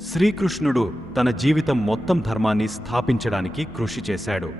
శ్రీకృష్ణుడు తన జీవితం మొత్తం ధర్మాన్ని స్థాపించడానికి కృషి చేశాడు.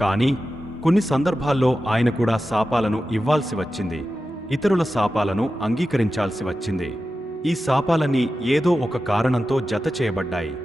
కానీ కొన్ని సందర్భాల్లో ఆయన కూడా శాపాలను ఇవ్వాల్సి వచ్చింది. ఇతరుల శాపాలను అంగీకరించాల్సి వచ్చింది. ఈ శాపాలన్నీ ఏదో ఒక కారణంతో జత చేయబడ్డాయి.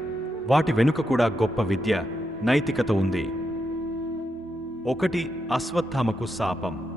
వాటి వెనుక కూడా గొప్ప విద్య నైతికత ఉంది. ఒకటి అశ్వత్థామకు శాపం.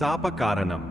శాప కారణం.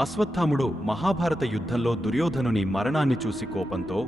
అశ్వత్థాముడు మహాభారత యుద్ధంలో దుర్యోధనుని మరణాన్ని చూసి కోపంతో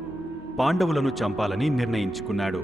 పాండవులను చంపాలని నిర్ణయించుకున్నాడు.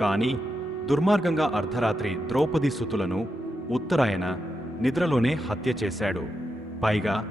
కాని దుర్మార్గంగా అర్ధరాత్రి ద్రౌపది సుతులను ఉత్తరాయణ నిద్రలోనే హత్య చేశాడు. పైగా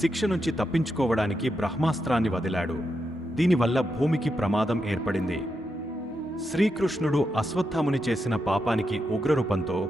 శిక్ష నుంచి తప్పించుకోవడానికి బ్రహ్మాస్త్రాన్ని వదిలాడు. దీనివల్ల భూమికి ప్రమాదం ఏర్పడింది. శ్రీకృష్ణుడు అశ్వత్థాముని చేసిన పాపానికి ఉగ్రరూపంతో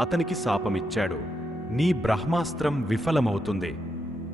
అతనికి శాపమిచ్చాడు. నీ బ్రహ్మాస్త్రం విఫలమవుతుంది.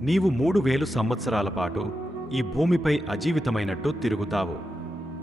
నీవు మూడు వేలు సంవత్సరాల పాటు ఈ భూమిపై అజీవితమైనట్టు తిరుగుతావు.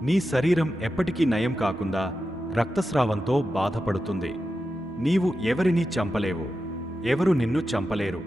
నీ శరీరం ఎప్పటికీ నయం కాకుండా రక్తస్రావంతో బాధపడుతుంది. నీవు ఎవరినీ చంపలేవు. ఎవరు నిన్ను చంపలేరు.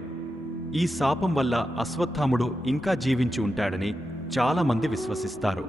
ఈ శాపం వల్ల అశ్వత్థాముడు ఇంకా జీవించి ఉంటాడని చాలామంది విశ్వసిస్తారు.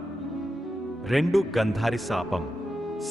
రెండు గంధారి శాపం.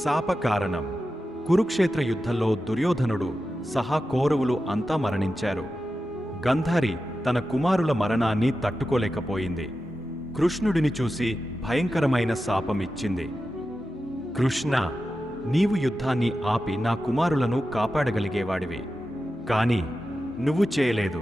శాప కారణం. కురుక్షేత్ర యుద్ధంలో దుర్యోధనుడు సహా కౌరవులు అంతా మరణించారు. గంధారి తన కుమారుల మరణాన్ని తట్టుకోలేకపోయింది. కృష్ణుడిని చూసి భయంకరమైన శాపం ఇచ్చింది కృష్ణ నీవు యుద్ధాన్ని ఆపి నా కుమారులను కాపాడగలిగేవాడివి. కాని నువ్వు చేయలేదు.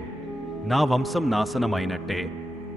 నా వంశం నాశనమైనట్టే.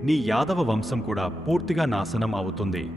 నీ యాదవ వంశం కూడా పూర్తిగా నాశనం అవుతుంది.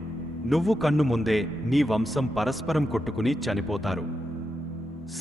నువ్వు కన్ను ముందే నీ వంశం పరస్పరం కొట్టుకుని చనిపోతారు.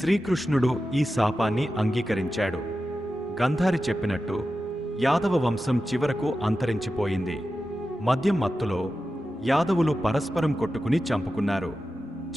శ్రీకృష్ణుడు ఈ శాపాన్ని అంగీకరించాడు. గంధారి చెప్పినట్టు యాదవ వంశం చివరకు అంతరించిపోయింది. మద్యం మత్తులో యాదవులు పరస్పరం కొట్టుకుని చంపుకున్నారు.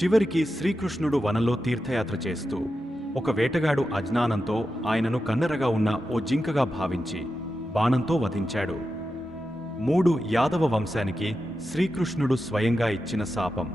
చివరికి శ్రీకృష్ణుడు వనంలో తీర్థయాత్ర చేస్తూ ఒక వేటగాడు అజ్ఞానంతో ఆయనను కన్నెరగా ఉన్న ఓ జింకగా భావించి బాణంతో వధించాడు. మూడు యాదవ వంశానికి శ్రీకృష్ణుడు స్వయంగా ఇచ్చిన శాపం.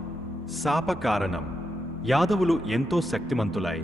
శాప కారణం. యాదవులు ఎంతో శక్తిమంతులై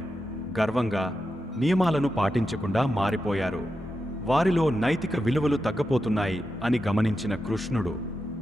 గర్వంగా నియమాలను పాటించకుండా మారిపోయారు. వారిలో నైతిక విలువలు తగ్గపోతున్నాయి అని గమనించిన కృష్ణుడు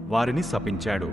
వారిని శపించాడు.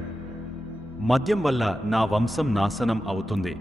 మద్యం వల్ల నా వంశం నాశనం అవుతుంది.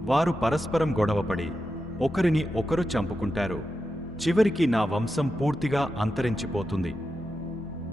వారు పరస్పరం గొడవపడి ఒకరిని ఒకరు చంపుకుంటారు. చివరికి నా వంశం పూర్తిగా అంతరించిపోతుంది.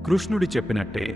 కృష్ణుడి చెప్పినట్టే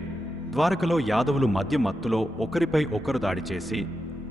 ద్వారకలో యాదవులు మద్య మత్తులో ఒకరిపై ఒకరు దాడి చేసి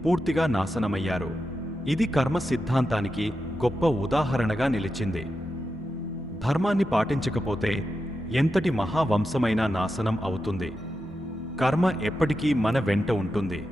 పూర్తిగా నాశనమయ్యారు. ఇది కర్మ సిద్ధాంతానికి గొప్ప ఉదాహరణగా నిలిచింది. ధర్మాన్ని పాటించకపోతే ఎంతటి మహావంశమైనా నాశనం అవుతుంది. కర్మ ఎప్పటికీ మన వెంట ఉంటుంది.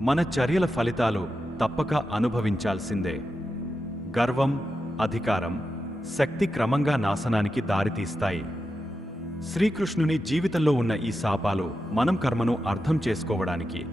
మన చర్యల ఫలితాలు తప్పక అనుభవించాల్సిందే. గర్వం అధికారం శక్తి క్రమంగా నాశనానికి దారితీస్తాయి. శ్రీకృష్ణుని జీవితంలో ఉన్న ఈ శాపాలు మనం కర్మను అర్థం చేసుకోవడానికి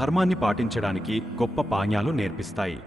ధర్మాన్ని పాటించడానికి గొప్ప పాణ్యాలు నేర్పిస్తాయి.